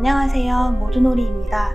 안녕하세요. 모두놀이입니다.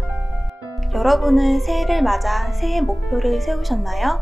여러분은 새해를 맞아 새해 목표를 세우셨나요?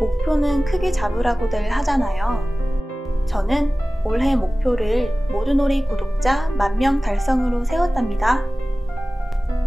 목표는 크게 잡으라고들 하잖아요. 저는 올해 목표를 모두놀이 구독자 만명 달성으로 세웠답니다.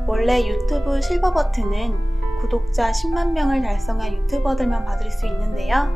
원래 유튜브 실버 버튼은 구독자 10만 명을 달성한 유튜버들만 받을 수 있는데요.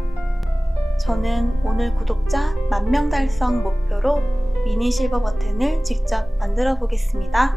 저는 오늘 구독자 만명 달성 목표로 미니 실버 버튼을 직접 만들어 보겠습니다.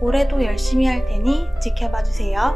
올해도 열심히 할 테니 지켜봐 주세요.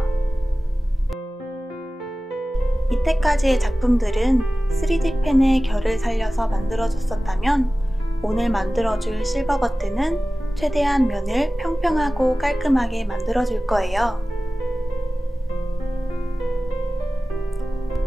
이때까지의 작품들은 3D 펜의 결을 살려서 만들어줬었다면 오늘 만들어줄 실버 버튼은 최대한 면을 평평하고 깔끔하게 만들어줄 거예요.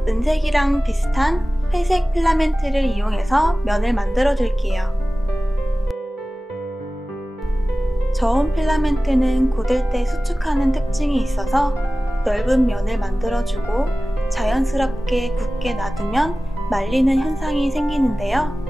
은색이랑 비슷한 회색 필라멘트를 이용해서 면을 만들어 줄게요. 저온 필라멘트는 굳을 때 수축하는 특징이 있어서 넓은 면을 만들어주고 자연스럽게 굳게 놔두면 말리는 현상이 생기는데요.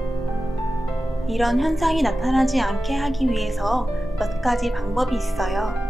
이런 현상이 나타나지 않게 하기 위해서 몇 가지 방법이 있어요.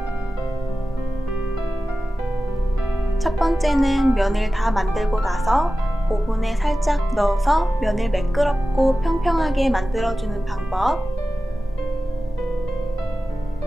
첫 번째는 면을 다 만들고 나서 오븐에 살짝 넣어서 면을 매끄럽고 평평하게 만들어주는 방법.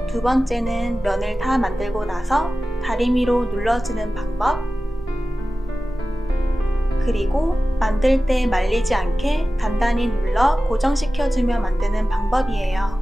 두 번째는 면을 다 만들고 나서 다리미로 눌러주는 방법. 그리고 만들 때 말리지 않게 단단히 눌러 고정시켜주며 만드는 방법이에요.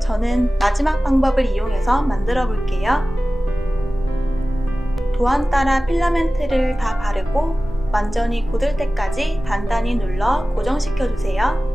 저는 마지막 방법을 이용해서 만들어 볼게요. 도안 따라 필라멘트를 다 바르고 완전히 굳을 때까지 단단히 눌러 고정시켜 주세요.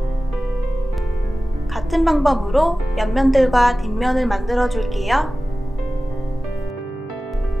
같은 방법으로 옆면들과 뒷면을 만들어 줄게요.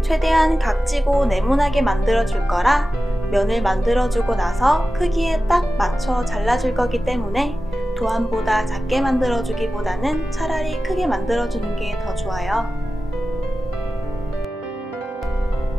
최대한 각지고 네모나게 만들어 줄 거라 면을 만들어 주고 나서 크기에 딱 맞춰 잘라 줄 거기 때문에 도안보다 작게 만들어 주기보다는 차라리 크게 만들어 주는 게 더 좋아요.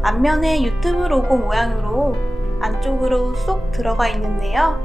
앞면에 유튜브 로고 모양으로 안쪽으로 쏙 들어가 있는데요.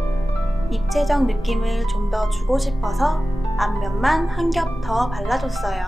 입체적 느낌을 좀 더 주고 싶어서 앞면만 한 겹 더 발라줬어요.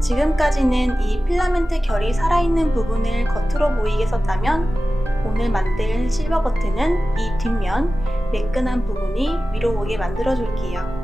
지금까지는 이 필라멘트 결이 살아있는 부분을 겉으로 보이게 썼다면 오늘 만들 실버 버튼은 이 뒷면 매끈한 부분이 위로 오게 만들어 줄게요.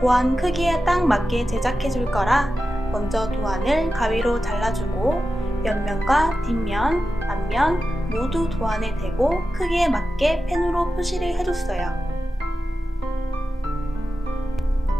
도안 크기에 딱 맞게 제작해 줄 거라 먼저 도안을 가위로 잘라주고 옆면과 뒷면, 앞면 모두 도안에 대고 크기에 맞게 펜으로 표시를 해줬어요.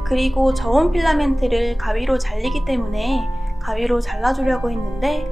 그리고 저온 필라멘트를 가위로 잘리기 때문에 가위로 잘라주려고 했는데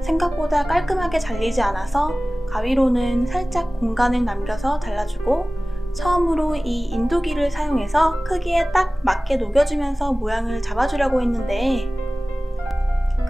생각보다 깔끔하게 잘리지 않아서 가위로는 살짝 공간을 남겨서 잘라주고 처음으로 이 인도기를 사용해서 크기에 딱 맞게 녹여주면서 모양을 잡아주려고 했는데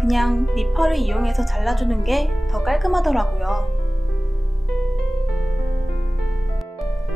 그냥 니퍼를 이용해서 잘라주는 게 더 깔끔하더라고요.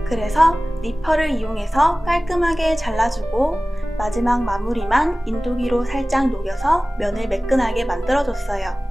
그래서 니퍼를 이용해서 깔끔하게 잘라주고 마지막 마무리만 인도기로 살짝 녹여서 면을 매끈하게 만들어줬어요.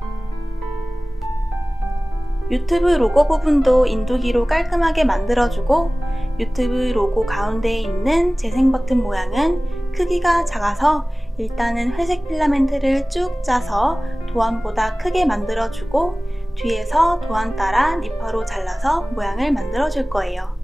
유튜브 로고 부분도 인도기로 깔끔하게 만들어주고 유튜브 로고 가운데에 있는 재생 버튼 모양은 크기가 작아서 일단은 회색 필라멘트를 쭉 짜서 도안보다 크게 만들어주고 뒤에서 도안 따라 니퍼로 잘라서 모양을 만들어줄 거예요.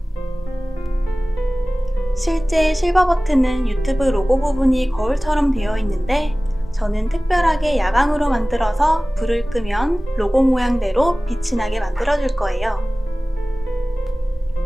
실제 실버 버튼은 유튜브 로고 부분이 거울처럼 되어 있는데 저는 특별하게 야광으로 만들어서 불을 끄면 로고 모양대로 빛이 나게 만들어줄 거예요.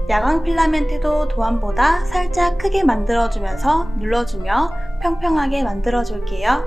야광 필라멘트도 도안보다 살짝 크게 만들어주면서 눌러주며 평평하게 만들어줄게요.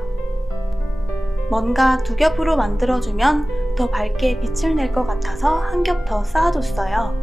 뭔가 두 겹으로 만들어주면 더 밝게 빛을 낼 것 같아서 한 겹 더 쌓아줬어요.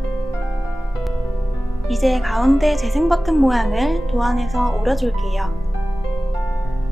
이제 가운데 재생 버튼 모양을 도안에서 오려줄게요.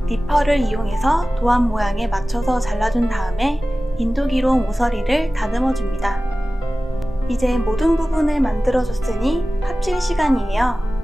니퍼를 이용해서 도안 모양에 맞춰서 잘라준 다음에 인도기로 모서리를 다듬어 줍니다. 이제 모든 부분을 만들어줬으니 합칠 시간이에요.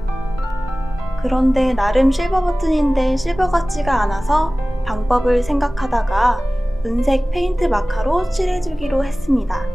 그런데 나름 실버 버튼인데 실버 같지가 않아서 방법을 생각하다가 은색 페인트 마카로 칠해주기로 했습니다.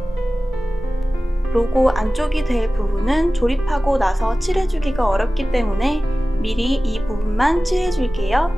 로고 안쪽이 될 부분은 조립하고 나서 칠해주기가 어렵기 때문에 미리 이 부분만 칠해줄게요.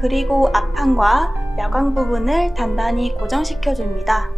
그리고 앞판과 야광 부분을 단단히 고정시켜줍니다.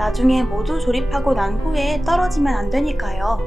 나중에 모두 조립하고 난 후에 떨어지면 안 되니까요.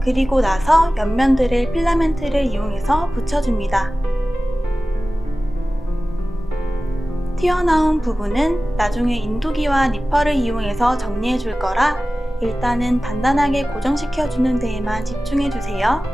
그리고 나서 옆면들을 필라멘트를 이용해서 붙여줍니다. 튀어나온 부분은 나중에 인두기와 니퍼를 이용해서 정리해 줄 거라 일단은 단단하게 고정시켜 주는 데에만 집중해 주세요.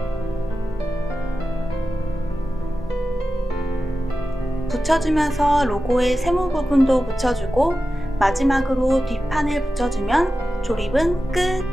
붙여주면서 로고의 세모 부분도 붙여주고 마지막으로 뒷판을 붙여주면 조립은 끝!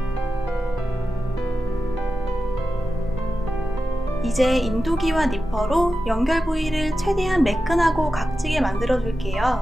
이제 인두기와 니퍼로 연결 부위를 최대한 매끈하고 각지게 만들어 줄게요.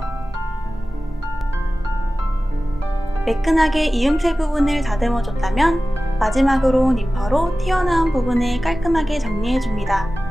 매끈하게 이음새 부분을 다듬어 줬다면 마지막으로 니퍼로 튀어나온 부분을 깔끔하게 정리해 줍니다.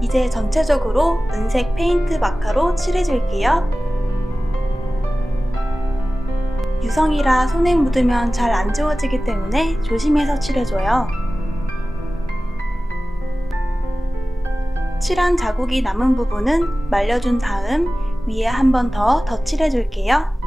이제 전체적으로 은색 페인트 마카로 칠해줄게요. 유성이라 손에 묻으면 잘 안 지워지기 때문에 조심해서 칠해줘요. 칠한 자국이 남은 부분은 말려준 다음 위에 한 번 더 덧칠해줄게요.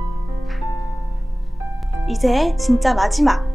이제 진짜 마지막!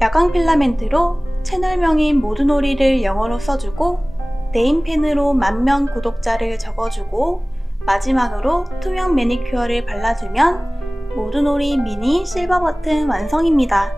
야광 필라멘트로 채널명인 모두놀이를 영어로 써주고 네임펜으로 만명 구독자를 적어주고 마지막으로 투명 매니큐어를 발라주면 모두놀이 미니 실버 버튼 완성입니다.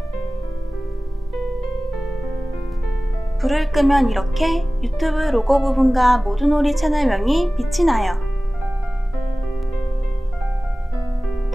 불을 끄면 이렇게 유튜브 로고 부분과 모두놀이 채널명이 빛이 나요.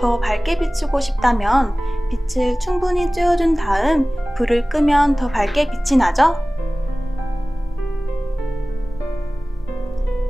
더 밝게 비추고 싶다면 빛을 충분히 쬐어준 다음 불을 끄면 더 밝게 빛이 나죠?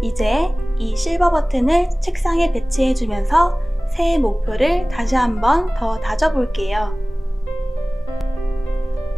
이제 이 실버 버튼을 책상에 배치해주면서 새해 목표를 다시 한번 더 다져볼게요.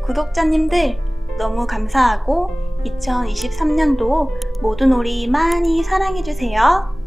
구독자님들 너무 감사하고 2023년도 모든 놀이 많이 사랑해주세요.